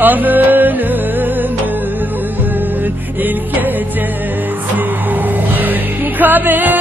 Ah ölümün ilk gecesi. Kabir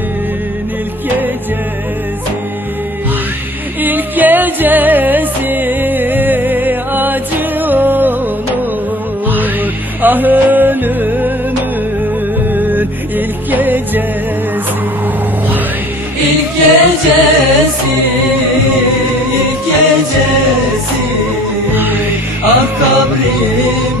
Ah kabrimin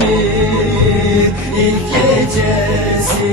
ilk gecesi.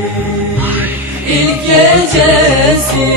İlk gecesi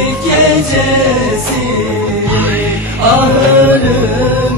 ilk gecesi. Ah ölümün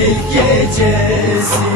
ilk gecesi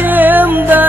taşımda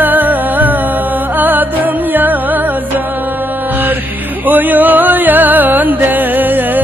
adım yazar. Uyuyan dertlerim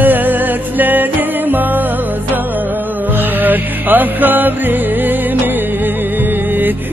azar. Ah kabrimin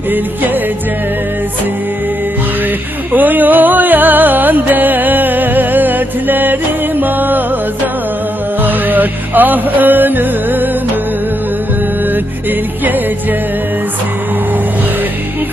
ilk gecesi. Uyuyan dertlerim azar. Ah ölümün ilk gecesi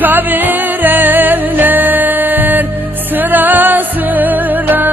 Kabir evler sıra sıra.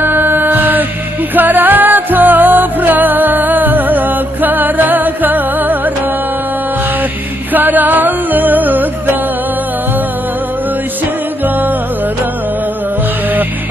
Kara toprak kara kara. Karanlıkta ışık ara.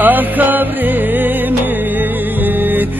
Ah kabrimin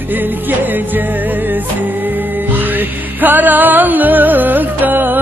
ilk gecesi. Karanlıkta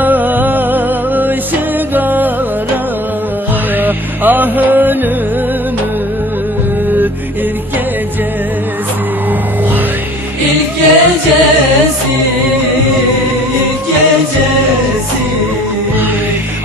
Ah ölümün ilk gecesi. İlk gecesi ilk gecesi.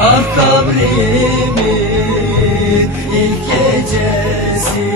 Ah kabrimin ilk gecesi.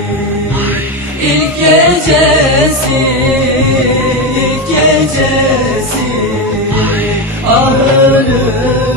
İlk gecesi ilk gecesi. Ah ölümün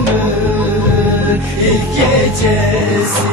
ilk gecesi.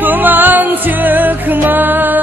Duman çıkmaz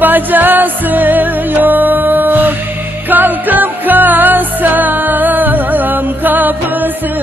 bacası yok. Kalkıp kalsam kapısı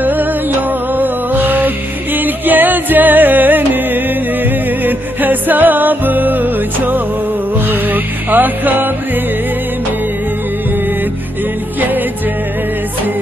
yok. İlk gecenin Ah kabrimin ilk gecesi.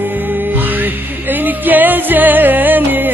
İlk gecenin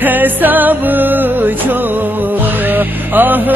hesabı çok. Ah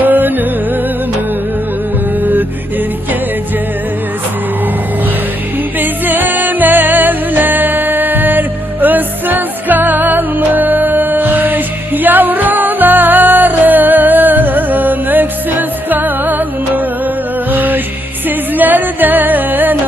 Sizlerden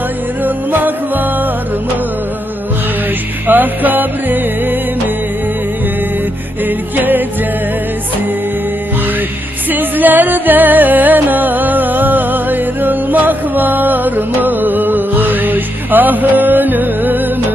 ayrılmak varmış. Ah kabrimin ilk gecesi. Sizlerden ayrılmak varmış. Ah ölümün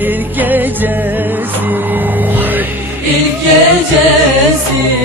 ilk gecesi. İlk gecesi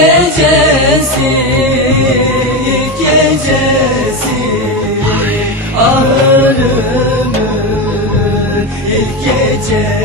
gecesi gecesi. Ah ilk gecesi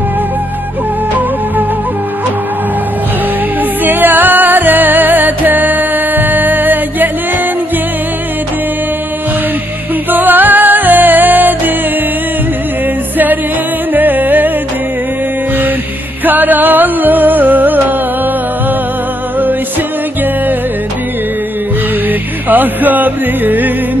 Ah kabrimin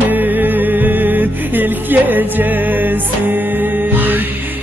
ilk gecesi.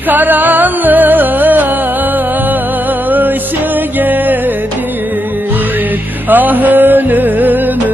Karanlığa ışık Ah ölümün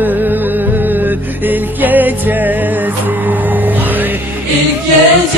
ilk gecesi. İlk gecesi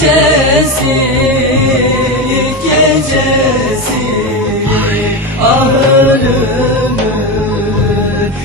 gecesi gecesi. Ah ölümün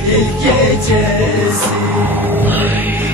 ilk gecesi.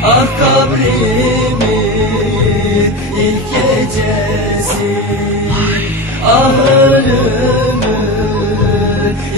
Ah kabrimin ilk gecesi. Ah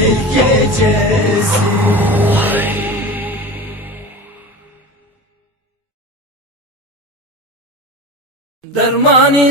ilk gecesi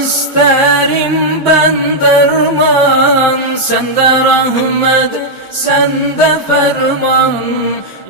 isterim ben derman Sende rahmet, sende ferman.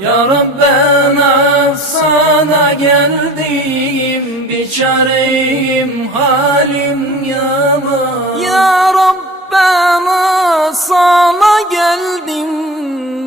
Ya Rabbena sana geldim Biçareyim halim yaman Ya Rabbena sana geldim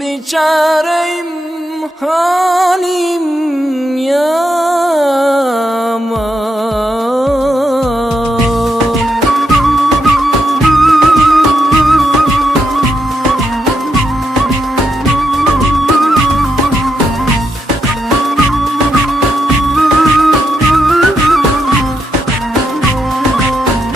Biçareyim halim yaman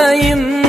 Yüreğimde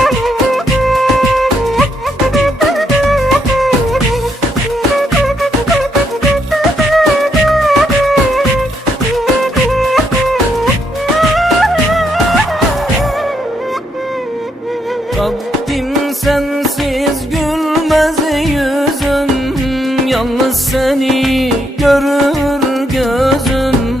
Rabbim sensiz gülmez yüzüm Yalnız seni görür gözüm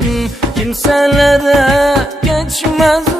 Kimselere geçmez